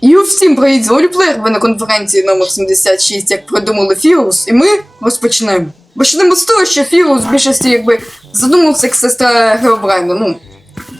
І всім привіт, з Оліплеєр, ви на конференції номер 76, як придумали Фірус, і ми розпочнемо. Почнемо з того, що Фірус в більшості якби задумався як сестра Геобрайна, ну,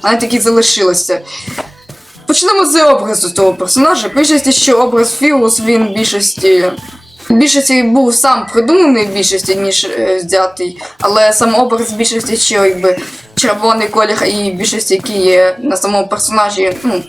вона таки залишилася. Почнемо з образу того персонажа. В більшості, що образ Фірус, він в більшості. Більшості був сам придуманий в більшості, ніж е, взятий, але сам образ в більшості, що якби червоний колір і більшості, який є на самому персонажі, Ну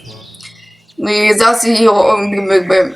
і зараз його, якби,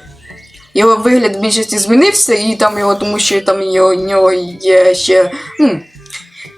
його вигляд в більшості змінився, і там його, тому що там його, нього є ще м,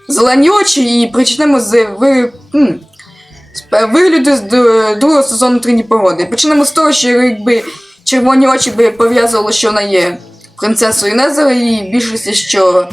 зелені очі, і почнемо з ви, м, з вигляду з другого сезону Трині погоди. Почнемо з того, що якби червоні очі би пов'язували, що вона є принцесою Незера, і в більшості, що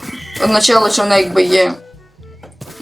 означало, що вона якби є.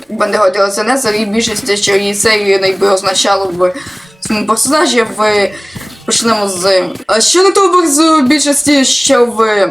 Не Незер, і більшості, що її серію якби означало в своєму персонажі в почнемо з. Що на того в більшості, що в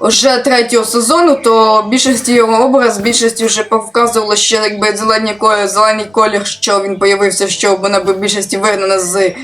вже третього сезону, то більшості його образ, більшості вже показувало, що якби зелені колір, зелений колір, що він появився, що вона в більшості вигнана з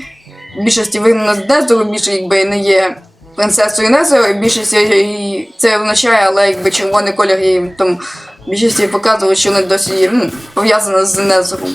більшості вигнана з Незору, більше якби не є принцесою Незору, і в більшості і це означає, але якби червоний колір їй там більшості показувало, що вона досі пов'язана з Незором.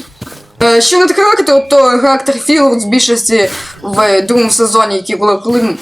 Е, Що не характер, то характер Філд в більшості в другому сезоні, який було коли.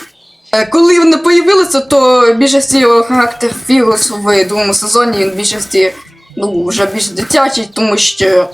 е, Коли вона появилася, то більшості його характер Філос в другому сезоні він більшості ну, вже більш дитячий, тому що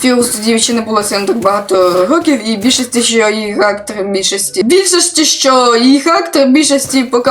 Філос тоді ще не було сильно так багато років, і більшості, що її характер більшості. Більшості, що її характер більшості поки.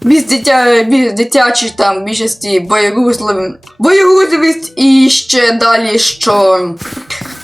Більш, дитя, більш дитячий там більшості боєгузливий. Боєгузливість і ще далі, що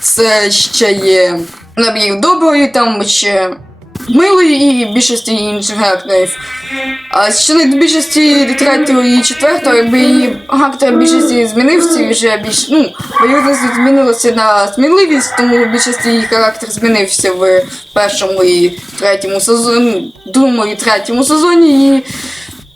це ще є набір доброї, там ще милої і більшості інших характерів. А ще не більшості третього і четвертого, якби її характер більшості змінився і вже більш ну, боєгузливість змінилася на сміливість, тому більшості її характер змінився в першому і третьому сезоні, другому і третьому сезоні. І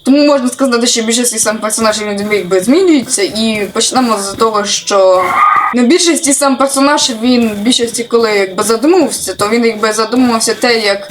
тому можна сказати, що більшість сам персонаж він якби змінюється, і почнемо з того, що на більшості сам персонаж він в більшості, коли якби задумувався, то він якби задумувався те, як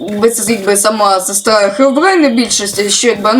якби це якби сама сестра Хеобрайна більшості, що якби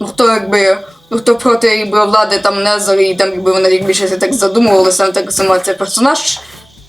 ну, хто якби. Хто проти якби, влади там Незер, і там якби вони як більшості так задумувалися, так сама цей персонаж.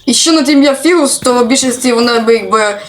І що на ім'я Фірус, то в більшості вона якби, якби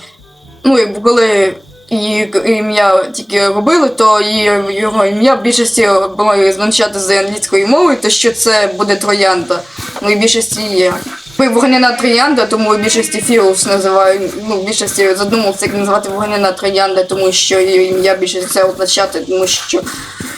ну, якби коли її ім'я тільки робили, то її, його ім'я в більшості було означати з англійської мови, то що це буде троянда. Ну і більшості є. Вогняна троянда, тому в більшості Фірус називає, ну, в більшості задумався, як називати вогняна троянда, тому що її ім'я більше це означати, тому що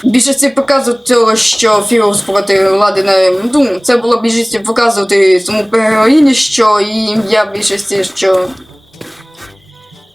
більшості показують того, що Фірус проти влади не. Ну, це було більшості показувати саму героїні, що її ім'я більшості, що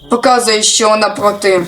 показує, що вона проти.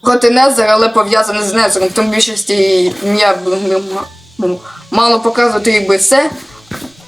Проти Незера, але пов'язана з Незером. Тому більшості я б, м, мало показувати якби все.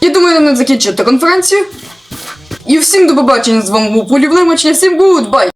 Я думаю, не закінчити конференцію. І всім до побачення з вами був Полівлимач. всім гудбай!